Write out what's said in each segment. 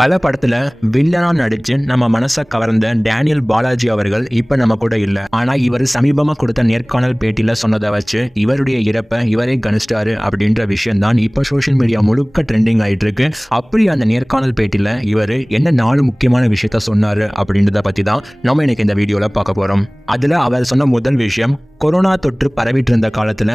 பல படத்துல வில்லனா நடிச்சு நம்ம மனசை கவர்ந்த டேனியல் பாலாஜி அவர்கள் இப்ப நம்ம கூட இல்ல. ஆனா இவர் சமீபமா கொடுத்த நேர்காணல் பேட்டியில சொன்னதை வச்சு இவருடைய இறப்பை இவரே கணிச்சிட்டாரு அப்படின்ற விஷயம் தான் இப்ப சோஷியல் மீடியா முழுக்க ட்ரெண்டிங் ஆயிட்டு இருக்கு. அப்படி அந்த நேர்காணல் பேட்டியில இவர் என்ன நாலு முக்கியமான விஷயத்த சொன்னாரு அப்படின்றத பத்தி தான் நம்ம இன்னைக்கு இந்த வீடியோல பார்க்க போறோம். அதுல அவர் சொன்ன முதல் விஷயம் கொரோனா தொற்று பரவிட்டு இருந்த காலத்தில்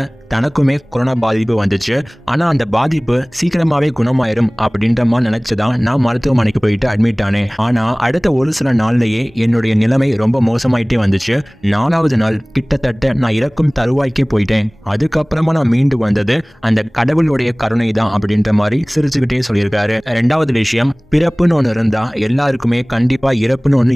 தனக்குமே கொரோனா பாதிப்பு வந்துச்சு. ஆனால் அந்த பாதிப்பு சீக்கிரமாகவே குணமாயிரும் அப்படின்ற மாதிரி நினைச்சுதான் நான் மருத்துவமனைக்கு போயிட்டு அட்மிட் ஆனேன். ஆனால் அடுத்த ஒரு சில நாள்லேயே என்னுடைய நிலைமை ரொம்ப மோசமாயிட்டே வந்துச்சு. நாலாவது நாள் கிட்டத்தட்ட நான் இறக்கும் தருவாய்க்கே போயிட்டேன். அதுக்கப்புறமா நான் மீண்டு வந்தது அந்த கடவுளுடைய கருணை தான் அப்படின்ற மாதிரி சிரிச்சுக்கிட்டே சொல்லியிருக்காரு. ரெண்டாவது விஷயம் பிறப்புன்னு ஒன்று இருந்தால் எல்லாருக்குமே கண்டிப்பாக இறப்புன்னு ஒன்று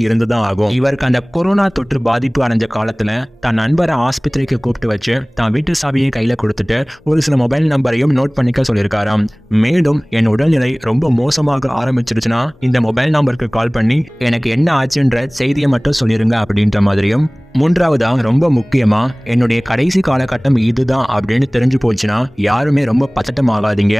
இருந்துதான் ஆகும். இவருக்கு அந்த கொரோனா தொற்று பாதிப்பு அடைஞ்ச காலத்தில் தன் நண்பரை ஆஸ்பத்திரிக்கு கூப்பிட்டு வச்சு தான் வீட்டு சாவியை கையில் கொடுத்துட்டு ஒரு சில மொபைல் நம்பரையும் நோட் பண்ணிக்க சொல்லியிருக்காராம். மேலும் என் உடல்நிலை ரொம்ப மோசமாக ஆரம்பிச்சிருச்சுன்னா இந்த மொபைல் நம்பருக்கு கால் பண்ணி எனக்கு என்ன ஆச்சுன்ற செய்தியை மட்டும் சொல்லிருங்க அப்படின்ற மாதிரியும் மூன்றாவதாக ரொம்ப முக்கியமாக என்னுடைய கடைசி காலகட்டம் இதுதான் அப்படின்னு தெரிஞ்சு போச்சுன்னா யாருமே ரொம்ப பதட்டம் ஆகாதீங்க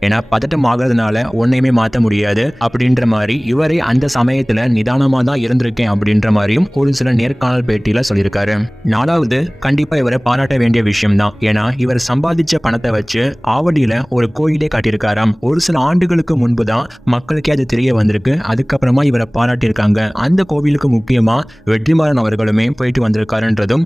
ஏன்னா பதட்டம் ஆகிறதுனால ஒன்றையுமே மாற்ற முடியாது அப்படின்ற மாதிரி இவரே அந்த சமயத்தில் நிதானமாக தான் இருந்திருக்கேன் அப்படின்ற மாதிரியும் ஒரு சில நேர்காணல் பேட்டியில் சொல்லியிருக்காரு. நாலாவது கண்டிப்பாக இவரை பாராட்ட வேண்டிய விஷயம் தான் ஏன்னா இவர் சம்பாதிச்ச பணத்தை வச்சு ஆவடியில் ஒரு கோயிலே கட்டியிருக்காராம். ஒரு சில ஆண்டுகளுக்கு முன்பு தான் மக்களுக்கே அது தெரிய வந்திருக்கு. அதுக்கப்புறமா இவரை பாராட்டியிருக்காங்க. அந்த கோவிலுக்கு முக்கியமாக வெற்றிமாறன் அவர்களுமே போயிட்டு வந்திருக்காருன்றதும்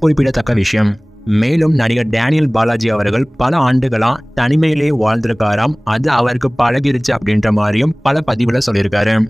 குறிப்பிடத்தக்க விஷயம். மேலும் நடிகர் டேனியல் பாலாஜி அவர்கள் பல ஆண்டுகளாக தனிமையிலே வாழ்ந்திருக்காராம் அது அவருக்கு பழகிருச்சு அப்படின்ற மாதிரியும் பல பதிவுல சொல்லியிருக்காரு.